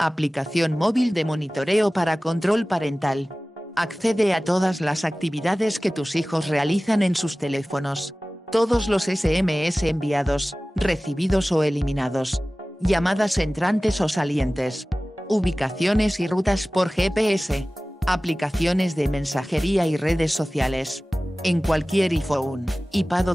Aplicación móvil de monitoreo para control parental. Accede a todas las actividades que tus hijos realizan en sus teléfonos. Todos los SMS enviados, recibidos o eliminados. Llamadas entrantes o salientes. Ubicaciones y rutas por GPS. Aplicaciones de mensajería y redes sociales. En cualquier iPhone, iPad o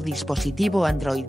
dispositivo Android.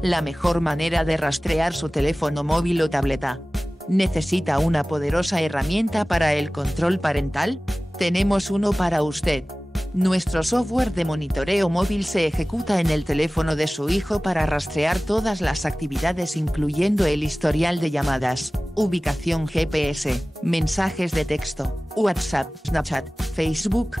La mejor manera de rastrear su teléfono móvil o tableta. ¿Necesita una poderosa herramienta para el control parental? Tenemos uno para usted. Nuestro software de monitoreo móvil se ejecuta en el teléfono de su hijo para rastrear todas las actividades incluyendo el historial de llamadas, ubicación GPS, mensajes de texto, WhatsApp, Snapchat, Facebook,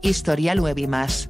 historial web y más.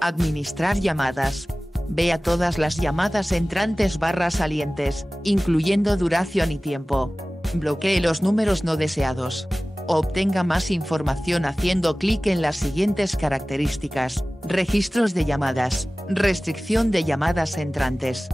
Administrar llamadas. Vea todas las llamadas entrantes barra salientes, incluyendo duración y tiempo. Bloquee los números no deseados. Obtenga más información haciendo clic en las siguientes características, registros de llamadas, restricción de llamadas entrantes.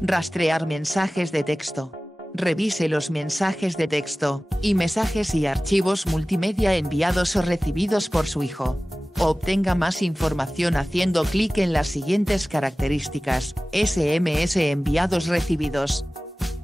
Rastrear mensajes de texto. Revise los mensajes de texto, y mensajes y archivos multimedia enviados o recibidos por su hijo. Obtenga más información haciendo clic en las siguientes características, SMS enviados recibidos.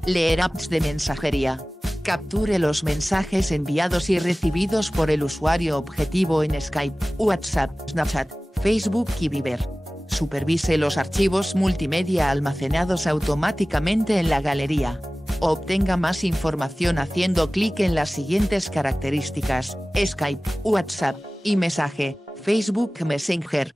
Leer apps de mensajería. Capture los mensajes enviados y recibidos por el usuario objetivo en Skype, WhatsApp, Snapchat, Facebook y Viber. Supervise los archivos multimedia almacenados automáticamente en la galería. Obtenga más información haciendo clic en las siguientes características, Skype, WhatsApp, y mensaje, Facebook Messenger,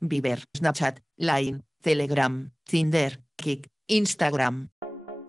Viber, Snapchat, Line, Telegram, Tinder, Kik, Instagram.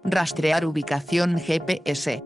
Rastrear ubicación GPS.